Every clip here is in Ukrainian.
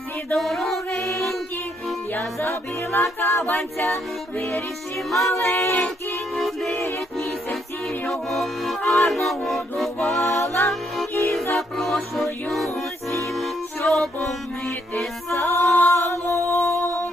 Хлопці дорогенькі, я забила кабанця, виріші маленькі, дев'ять місяців його гарно годувала і запрошую усіх, щоб обмити сало.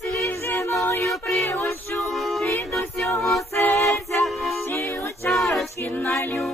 Свіжиною пригощу від усього серця, ще у чарочки налю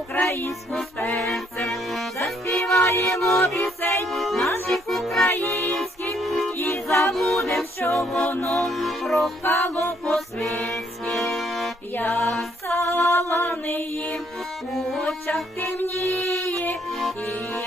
українську спецем, заспіваємо. Воно прохало по-свинськи. Я сала не їм, у очах темніє,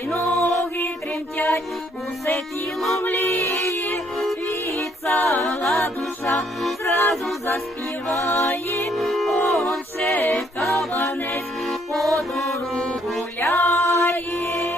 і ноги тремтять, усе тіло мліє, від сала душа зразу заспіває, он ще кабанець по дорогу гуляє.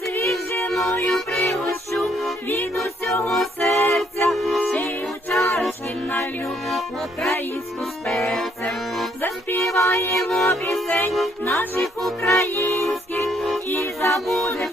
Свіжиною пригощу від усього серця,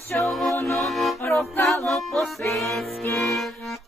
що воно рохало по-свинськи.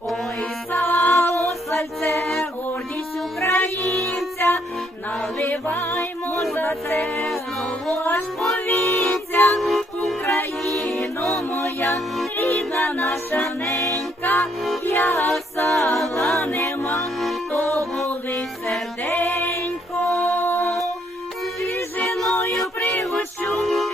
Ой, сало, сальце, гордість українця, наливаймо за це знову аж повінця. Україно моя, рідна наша ненька,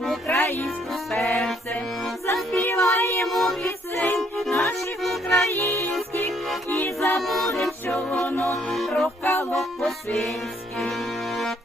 українську серце. Заспіваємо пісень наших українських і забудем, що воно рохало по-свинськи.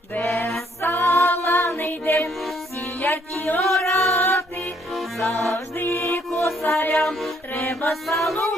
Без сала не йде, сіять і орати, завжди косарям треба сало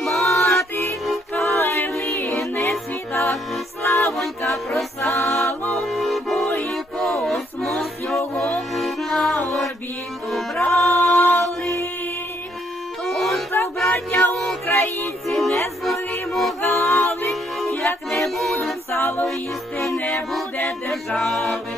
будем сало їсти, не буде держави.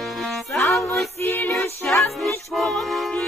Сало сілю щасничком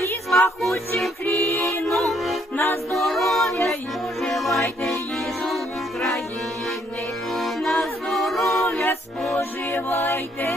і з пахучим хріном, на здоров'я й споживайте їжу України, на здоров'я споживайте